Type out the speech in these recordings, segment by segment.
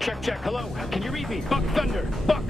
Check, check. Hello. Can you read me? Buck Thunder. Buck.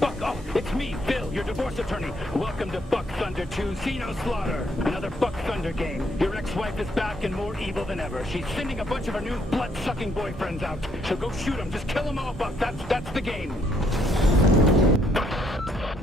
Buck. Oh, it's me, Phil, your divorce attorney. Welcome to Buck Thunder 2 Xenoslaughter. Another Buck Thunder game. Your ex-wife is back and more evil than ever. She's sending a bunch of her new blood-sucking boyfriends out. So go shoot them. Just kill them all, Buck. That's, that's the game.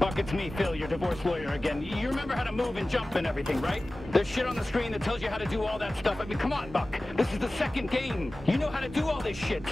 Buck, it's me, Phil, your divorce lawyer again. You remember how to move and jump and everything, right? There's shit on the screen that tells you how to do all that stuff. I mean, come on, Buck. This is the second game. You know how to do all this shit.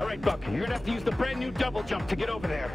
All right, Buck, you're gonna have to use the brand new double jump to get over there.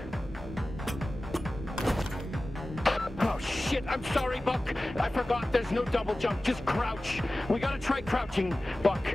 Oh, shit, I'm sorry, Buck. I forgot there's no double jump, just crouch. We gotta try crouching, Buck.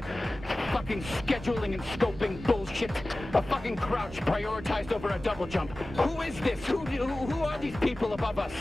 Fucking scheduling and scoping bullshit. A fucking crouch prioritized over a double jump. Who is this? Who, who, who are these people above us?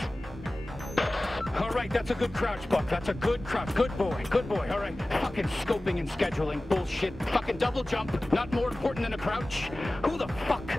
All right, that's a good crouch, Buck. That's a good crouch. Good boy, good boy. All right, fucking scoping and scheduling bullshit. Fucking double jump, not more important than a crouch. Who the fuck?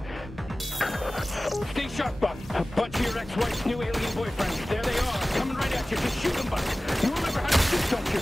Stay sharp, Buck. A bunch of your ex-wife's new alien boyfriends. There they are, coming right at you. Just shoot them, Buck. You remember how to shoot, don't you?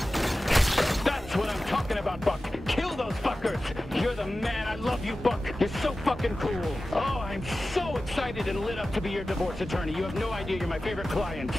That's what I'm talking about, Buck. Kill those fuckers. You're the man. I love you, Buck. You're so fucking cool. Oh, I'm so excited and lit up to be your divorce attorney. You have no idea. You're my favorite client.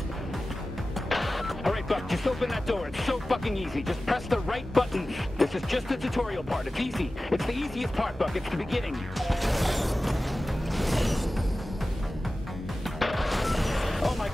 All right, Buck, just open that door. It's so fucking easy. Just press the right button. This is just the tutorial part. It's easy. It's the easiest part, Buck. It's the beginning.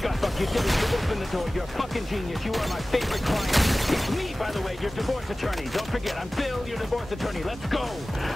Buck, you did it. You opened the door. You're a fucking genius. You are my favorite client. It's me, by the way, your divorce attorney. Don't forget, I'm Phil, your divorce attorney. Let's go.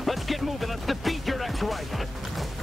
Let's get moving. Let's defeat your ex-wife.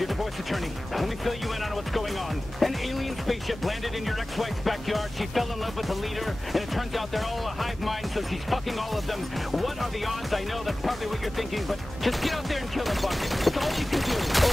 Your divorce attorney. Let me fill you in on what's going on. An alien spaceship landed in your ex-wife's backyard. She fell in love with the leader, and it turns out they're all a hive mind, so she's fucking all of them. What are the odds? I know that's probably what you're thinking, but just get out there and kill them, Buck. It's all you can do.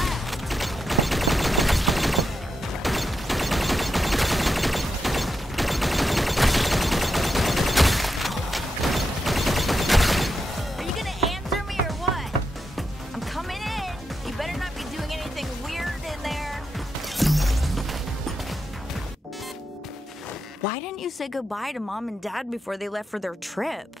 Why didn't you say goodbye to Mom and Dad before they left for their trip?